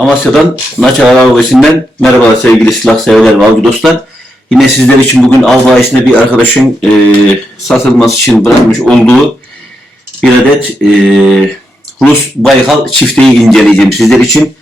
Amasya'dan Naçar Avcı'ndan merhabalar sevgili silah severler ve avcı dostlar. Yine sizler için bugün av bayisinde bir arkadaşın e, satılması için bırakmış olduğu bir adet e, Rus Baykal çifteyi inceleyeceğim sizler için.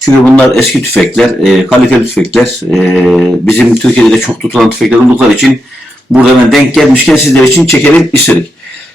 Çünkü bunlar eski tüfekler, e, kaliteli tüfekler. E, bizim Türkiye'de de çok tutulan tüfekler oldukları için burada hemen denk gelmişken sizler için çekelim istedik.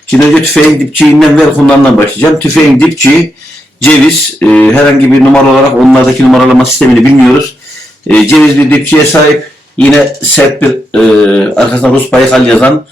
Şimdi önce tüfeğin dipçiğinden ve kullanından başlayacağım. Tüfeğin dipçiği ceviz. E, herhangi bir numara olarak onlardaki numaralama sistemini bilmiyoruz. E, ceviz bir dipçiye sahip. Yine sert bir e, arkasında Rus Baykal yazan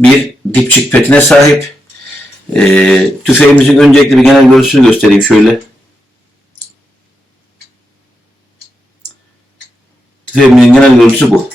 bir dipçik petine sahip. E, tüfeğimizin öncelikle bir genel görüntüsünü göstereyim şöyle. Tüfeğimizin genel görüntüsü bu.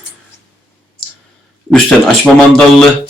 Üstten açma mandallı.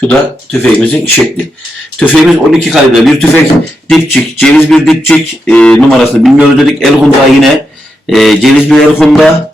Şu da tüfeğimizin şekli. Tüfeğimiz 12 kalibre bir tüfek. Dipçik, ceviz bir dipçik e, numarasını bilmiyoruz dedik. El hunda yine e, ceviz bir el hunda.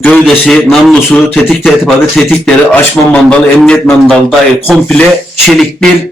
Gövdesi, namlusu, tetik tertibatı, tetikleri, açma mandalı, emniyet mandalı dair komple çelik bir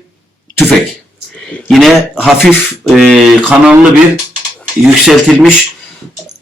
tüfek. Yine hafif e, kanallı bir yükseltilmiş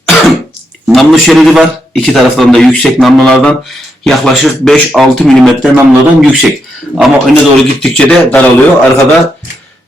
namlu şeridi var. İki taraftan da yüksek namlulardan yaklaşık 5-6 milimetre namludan yüksek. Ama öne doğru gittikçe de daralıyor. Arkada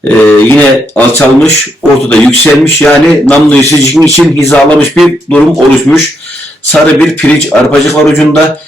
e, yine alçalmış, ortada yükselmiş. Yani namluyu sizin için hizalamış bir durum oluşmuş. Sarı bir pirinç arpacık var ucunda.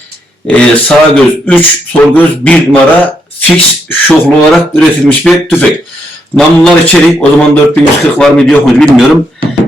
E, sağ göz 3, sol göz 1 numara fix şohlu olarak üretilmiş bir tüfek. Namlular çelik. O zaman 4140 var mıydı yok muydu bilmiyorum.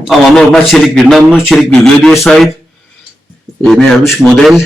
Ama normal çelik bir namlu. Çelik bir gövdeye sahip. E, ne yazmış? Model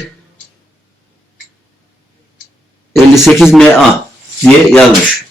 58MA diye yazmış.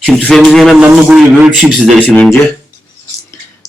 Şimdi tüfeğimizin hemen namlu boyu ölçeyim sizler için önce.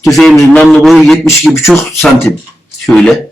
Tüfeğimizin namlu boyu 72,5 santim. Şöyle.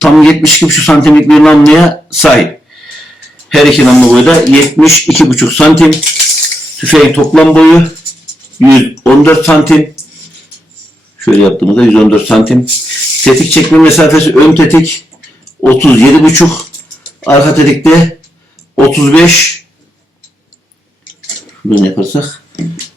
Tam 72,5 santimlik bir namluya sahip. Her iki namlu boyu da 72,5 santim. Tüfeğin toplam boyu 114 santim. Şöyle yaptığımızda 114 santim. Tetik çekme mesafesi ön tetik 37,5. Arka tetikte 35 Şuradan yaparsak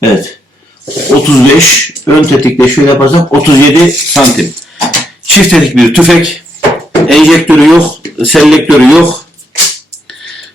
evet 35 ön tetikte şöyle yaparsak 37 santim. Çift tetik bir tüfek. Enjektörü yok, selektörü yok.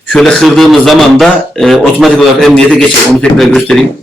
Şöyle kırdığımız zaman da e, otomatik olarak emniyete geçer. Onu tekrar göstereyim.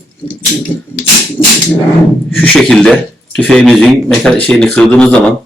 Şu şekilde tüfeğimizin meka şeyini kırdığımız zaman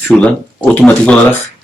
şuradan otomatik olarak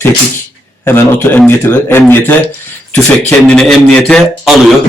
tetik hemen oto emniyete emniyete tüfek kendini emniyete alıyor.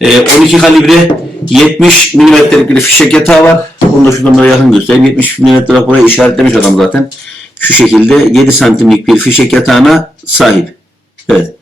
E, 12 kalibre 70 milimetrelik bir fişek yatağı var. Bunu da şuradan böyle yakın göstereyim. 70 milimetre buraya işaretlemiş adam zaten. Şu şekilde 7 santimlik bir fişek yatağına sahip. Evet.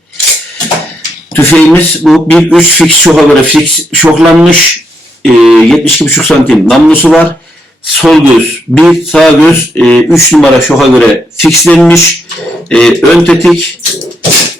Tüfeğimiz bu 1-3 fix şoka göre fix şoklanmış. E, 72,5 santim namlusu var. Sol göz 1, sağ göz 3 numara şoka göre fixlenmiş. E, ön tetik,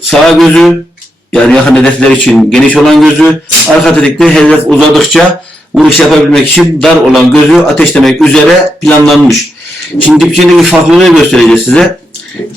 sağ gözü yani yakın hedefler için geniş olan gözü, arka tetikte hedef uzadıkça vuruş yapabilmek için dar olan gözü ateşlemek üzere planlanmış. Şimdi dipçiğindeki farklılığı göstereceğiz size.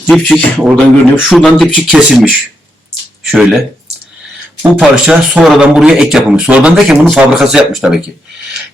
Dipçik oradan görünüyor. Şuradan dipçik kesilmiş. Şöyle. Bu parça sonradan buraya ek yapılmış. Sonradan derken bunu fabrikası yapmış tabii ki.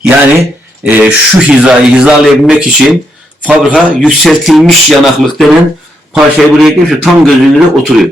Yani e, şu hizayı hizalayabilmek için fabrika yükseltilmiş yanaklık denen parçayı buraya eklemiş. Tam gözünde de oturuyor.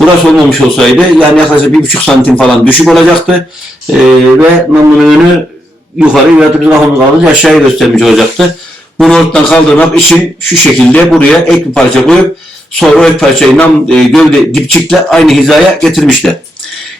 Burası olmamış olsaydı yani yaklaşık bir buçuk santim falan düşük olacaktı. E, ve namlunun önü yukarı ya da biz kafamız alınca aşağıya göstermiş olacaktı. Bunu ortadan kaldırmak için şu şekilde buraya ek bir parça koyup sonra o ek parçayı nam, e, gövde dipçikle aynı hizaya getirmişler.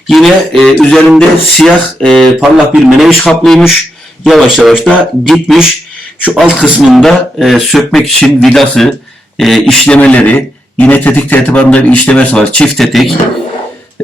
Yine e, üzerinde siyah e, parlak bir meneviş kaplıymış. Yavaş yavaş da gitmiş. Şu alt kısmında e, sökmek için vidası, e, işlemeleri, yine tetik tertibatında bir işlemesi var. Çift tetik.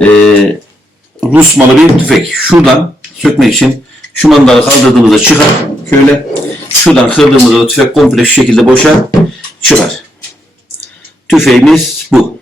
E, Rus malı bir tüfek. Şuradan sökmek için şu mandalı kaldırdığımızda çıkar. Şöyle şuradan kırdığımızda da tüfek komple şu şekilde boşa çıkar. Tüfeğimiz bu.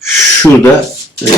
Şurada e,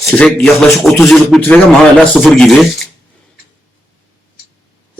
tüfek yaklaşık 30 yıllık bir tüfek ama hala sıfır gibi.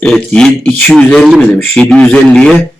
Evet 250 mi demiş? 750'ye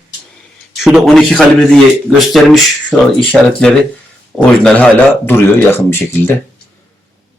şurada 12 kalibre diye göstermiş. Şu işaretleri orijinal hala duruyor yakın bir şekilde.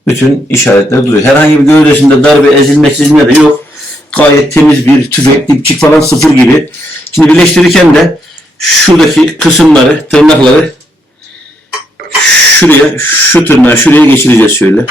Bütün işaretler duruyor. Herhangi bir gövdesinde darbe, ezilme, çizme de yok. Gayet temiz bir tüfek, dipçik falan sıfır gibi. Şimdi birleştirirken de şuradaki kısımları, tırnakları şuraya, şu tırnağı şuraya geçireceğiz şöyle.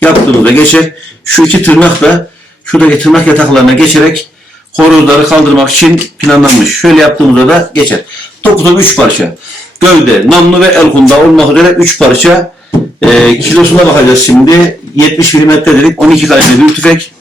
Yaptığımızda geçer. Şu iki tırnak da şuradaki tırnak yataklarına geçerek horozları kaldırmak için planlanmış. Şöyle yaptığımızda da geçer. Toplam 3 parça. Gövde, namlu ve el kunda olmak üzere 3 parça. Ee, kilosuna bakacağız şimdi. 70 mm dedik. 12 kalibre bir tüfek.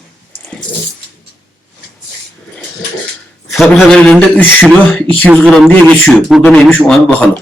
Fabrika verilerinde 3 kilo 200 gram diye geçiyor. Burada neymiş ona bir bakalım.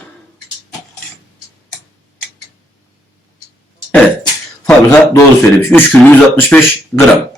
Evet. Fabrika doğru söylemiş. 3 kilo 165 gram.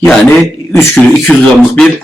Yani 3 kilo 200 gramlık bir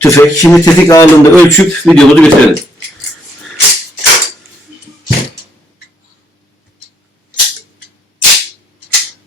tüfek. Şimdi tetik ağırlığında ölçüp videomuzu bitirelim.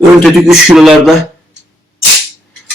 Ön tetik 3 kilolarda.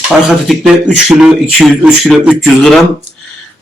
Arka tetikte 3 kilo 200, 3 kilo 300 gram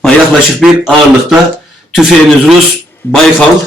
yaklaşık bir ağırlıkta tüfeğimiz Rus Baykal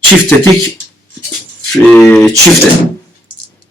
çift tetik e, çifte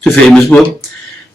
tüfeğimiz bu.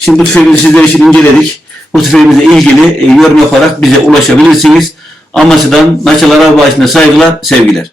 Şimdi bu tüfeğimizi sizler için inceledik. Bu tüfeğimizle ilgili e, yorum yaparak bize ulaşabilirsiniz. Amasya'dan Naçalar Avbaşı'na saygılar, sevgiler.